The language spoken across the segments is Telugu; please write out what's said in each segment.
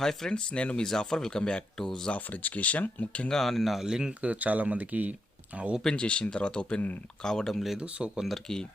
హాయ్ ఫ్రెండ్స్ నేను మీ Jafar welcome back to Jafar education ముఖ్యంగా నిన్న లింక్ చాలామందికి ఓపెన్ చేసిన తర్వాత ఓపెన్ కావడం లేదు. సో కొందరికి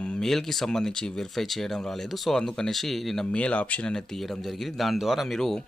మెయిల్కి సంబంధించి వెరిఫై చేయడం రాలేదు. సో అందుకనేసి నిన్న మెయిల్ ఆప్షన్ అనేది తీయడం జరిగింది. దాని ద్వారా మీరు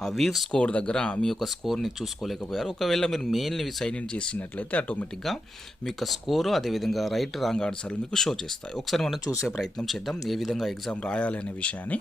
ఆ వీవ్ స్కోర్ దగ్గర మీ యొక్క స్కోర్ని చూసుకోలేకపోయారు. ఒకవేళ మీరు మెయిల్ని సైన్ ఇన్ చేసినట్లయితే ఆటోమేటిక్గా మీ యొక్క స్కోరు అదేవిధంగా రైట్ రాంగ్ ఆన్సర్లు మీకు షో చేస్తాయి. ఒకసారి మనం చూసే ప్రయత్నం చేద్దాం. ఏ విధంగా ఎగ్జామ్ రాయాలి అనే విషయాన్ని.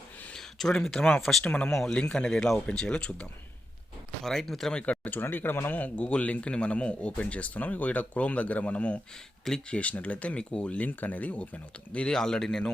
చూడండి మిత్రమా ఫస్ట్ మనము లింక్ అనేది ఎలా ఓపెన్ చేయాలో చూద్దాం. రైట్ మిత్రమా ఇక్కడ చూడండి. ఇక్కడ మనము గూగుల్ లింక్ని మనము ఓపెన్ చేస్తున్నాం. ఇక ఇక్కడ క్రోమ్ దగ్గర మనము క్లిక్ చేసినట్లయితే మీకు లింక్ అనేది ఓపెన్ అవుతుంది. ఇది ఆల్రెడీ నేను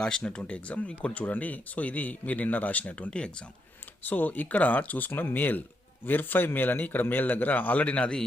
రాసినటువంటి ఎగ్జామ్ ఇక్కడ చూడండి. సో ఇది మీరు నిన్న రాసినటువంటి ఎగ్జామ్ సో ఇక్కడ చూసుకున్న మెయిల్ వెరిఫై మెయిల్ అని ఇక్కడ మెయిల్ దగ్గర ఆల్రెడీ నాది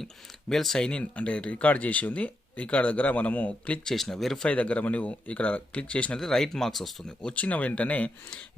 మెయిల్ సైన్ ఇన్ అంటే రికార్డ్ చేసి ఉంది. రికార్డ్ దగ్గర మనము క్లిక్ చేసిన వెరిఫై దగ్గర మనం ఇక్కడ క్లిక్ చేసినట్లయితే రైట్ మార్క్స్ వస్తుంది. వచ్చిన వెంటనే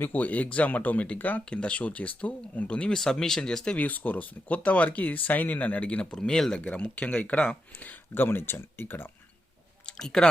మీకు ఎగ్జామ్ ఆటోమేటిక్గా కింద షో చేస్తూ ఉంటుంది. ఇవి సబ్మిషన్ చేస్తే వ్యూ స్కోర్ వస్తుంది. కొత్త వారికి సైన్ ఇన్ అని అడిగినప్పుడు మెయిల్ దగ్గర ముఖ్యంగా ఇక్కడ గమనించండి. ఇక్కడ ఇక్కడ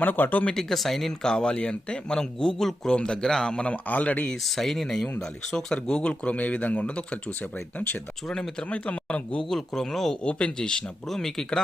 మనకు ఆటోమేటిక్గా సైన్ ఇన్ కావాలి అంటే మనం గూగుల్ క్రోమ్ దగ్గర మనం ఆల్రెడీ సైన్ ఇన్ అయి ఉండాలి. సో ఒకసారి గూగుల్ క్రోమ్ ఏ విధంగా ఉంటుందో ఒకసారి చూసే ప్రయత్నం చేద్దాం. చూడండి మిత్రమా ఇట్లా మనం గూగుల్ క్రోమ్లో ఓపెన్ చేసినప్పుడు మీకు ఇక్కడ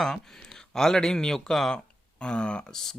ఆల్రెడీ మీ యొక్క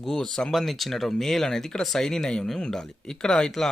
గూ సంబంధించినటువంటి మెయిల్ అనేది ఇక్కడ సైన్ ఇన్ అయి ఉండాలి. ఇక్కడ ఇట్లా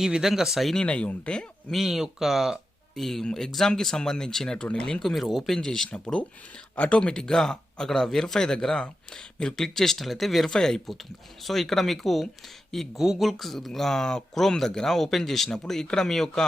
ఈ విధంగా సైన్ ఇన్ అయి ఉంటే మీ యొక్క ఈ ఎగ్జామ్కి సంబంధించినటువంటి లింక్ మీరు ఓపెన్ చేసినప్పుడు ఆటోమేటిక్గా అక్కడ వెరిఫై దగ్గర మీరు క్లిక్ చేసినట్లయితే వెరిఫై అయిపోతుంది. సో ఇక్కడ మీకు ఈ గూగుల్ క్రోమ్ దగ్గర ఓపెన్ చేసినప్పుడు ఇక్కడ మీ యొక్క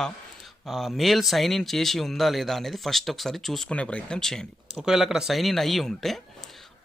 మెయిల్ సైన్ ఇన్ చేసి ఉందా లేదా అనేది ఫస్ట్ ఒకసారి చూసుకునే ప్రయత్నం చేయండి. ఒకవేళ అక్కడ సైన్ ఇన్ అయ్యి ఉంటే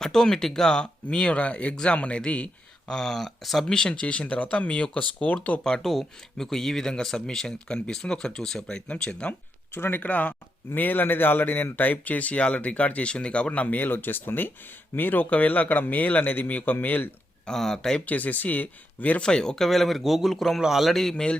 ఆటోమేటిక్గా మీ ఎగ్జామ్ అనేది సబ్మిషన్ చేసిన తర్వాత మీ యొక్క స్కోర్తో పాటు మీకు ఈ విధంగా సబ్మిషన్ కనిపిస్తుంది. ఒకసారి చూసే ప్రయత్నం చేద్దాం. చూడండి ఇక్కడ మెయిల్ అనేది ఆల్రెడీ నేను టైప్ చేసి ఆల్రెడీ రికార్డ్ చేసి ఉంది కాబట్టి నా మెయిల్ వచ్చేస్తుంది. మీరు ఒకవేళ అక్కడ మెయిల్ అనేది మీ యొక్క మెయిల్ టైప్ చేసేసి వెరిఫై ఒకవేళ మీరు గూగుల్ క్రోమ్లో ఆల్రెడీ మెయిల్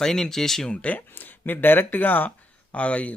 సైన్ ఇన్ చేసి ఉంటే మీరు డైరెక్ట్గా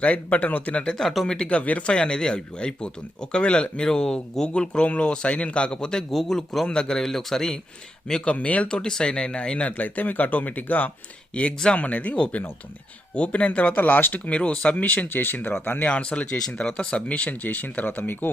రైట్ బటన్ ఒత్తినట్టయితే ఆటోమేటిక్గా వెరిఫై అనేది అయిపోతుంది. ఒకవేళ మీరు గూగుల్ క్రోమ్లో సైన్ ఇన్ కాకపోతే గూగుల్ క్రోమ్ దగ్గర వెళ్ళి ఒకసారి మీ యొక్క మెయిల్ తోటి సైన్ అయిన అయినట్లయితే మీకు ఆటోమేటిక్గా ఎగ్జామ్ అనేది ఓపెన్ అవుతుంది. ఓపెన్ అయిన తర్వాత లాస్ట్కి మీరు సబ్మిషన్ చేసిన తర్వాత అన్ని ఆన్సర్లు చేసిన తర్వాత సబ్మిషన్ చేసిన తర్వాత మీకు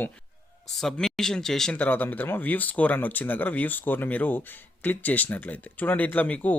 సబ్మిషన్ చేసిన తర్వాత మిత్రమా వ్యూ స్కోర్ అని వచ్చిన దగ్గర వ్యూ స్కోర్ని మీరు క్లిక్ చేసినట్లయితే. చూడండి ఇట్లా మీకు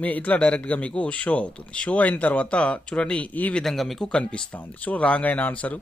మీ ఇట్లా డైరెక్ట్గా మీకు షో అవుతుంది. షో అయిన తర్వాత చూడండి ఈ విధంగా మీకు కనిపిస్తూ ఉంది. సో రాంగ్ అయిన ఆన్సరు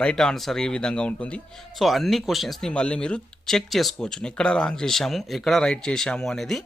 రైట్ ఆన్సర్ ఏ విధంగా ఉంటుంది. సో అన్ని క్వశ్చన్స్ని మళ్ళీ మీరు చెక్ చేసుకోవచ్చు. ఎక్కడ రాంగ్ చేశాము ఎక్కడ రైట్ చేశాము అనేది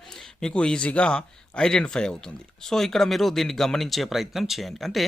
మీకు ఈజీగా ఐడెంటిఫై అవుతుంది. సో ఇక్కడ మీరు దీన్ని గమనించే ప్రయత్నం చేయండి. అంటే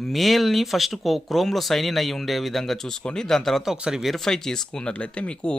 మెయిల్ని ఫస్ట్ కో క్రోమ్లో సైన్ ఇన్ అయ్యి ఉండే విధంగా చూసుకోండి. దాని తర్వాత ఒకసారి వెరిఫై చేసుకున్నట్లయితే మీకు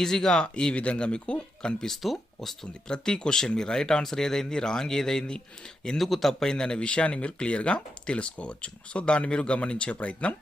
ఈజీగా ఈ విధంగా మీకు కనిపిస్తూ వస్తుంది. ప్రతి క్వశ్చన్ మీ రైట్ ఆన్సర్ ఏదైంది రాంగ్ ఏదైంది ఎందుకు తప్పైంది అనే విషయాన్ని మీరు క్లియర్గా తెలుసుకోవచ్చు. సో దాన్ని మీరు గమనించే ప్రయత్నం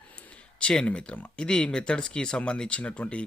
చేయండి మిత్రమా. ఇది మెథడ్స్కి సంబంధించినటువంటి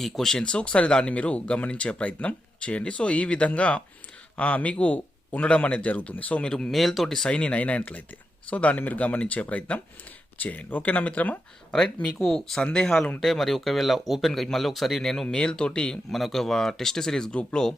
ఈ క్వశ్చన్స్. ఒకసారి దాన్ని మీరు గమనించే ప్రయత్నం చేయండి. సో ఈ విధంగా మీకు ఉండడం అనేది జరుగుతుంది. సో మీరు మెయిల్ తోటి సైన్ ఇన్ అయినట్లయితే సో దాన్ని మీరు గమనించే ప్రయత్నం చేయండి. ఓకేనా మిత్రమా? రైట్ మీకు సందేహాలు ఉంటే మరి ఒకవేళ ఓపెన్గా మళ్ళీ ఒకసారి నేను మెయిల్ తోటి మన యొక్క టెస్ట్ సిరీస్ గ్రూప్లో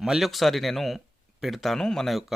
మళ్ళీ ఒకసారి నేను పెడతాను. మన యొక్క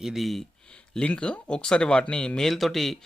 ఇది లింక్. ఒకసారి వాటిని మెయిల్ తోటి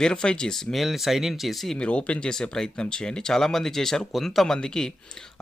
వెరిఫై చేసి మెయిల్ని సైన్ ఇన్ చేసి మీరు ఓపెన్ చేసే ప్రయత్నం చేయండి. చాలామంది చేశారు కొంతమందికి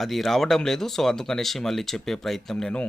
అది రావడం లేదు. సో అందుకనేసి మళ్ళీ చెప్పే ప్రయత్నం నేను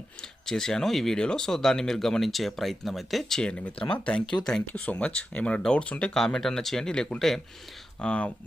చేశాను ఈ వీడియోలో. సో దాన్ని మీరు గమనించే ప్రయత్నం అయితే చేయండి మిత్రమా. Thank you thank you so much ఏమైనా డౌట్స్ ఉంటే కామెంట్ అన్న చేయండి లేకుంటే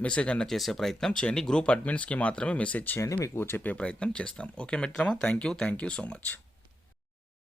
మెసేజ్ అన్న చేసే ప్రయత్నం చేయండి. గ్రూప్ అడ్మిన్స్కి మాత్రమే మెసేజ్ చేయండి మీకు చెప్పే ప్రయత్నం చేస్తాం. ఓకే మిత్రమా? Thank you thank you so much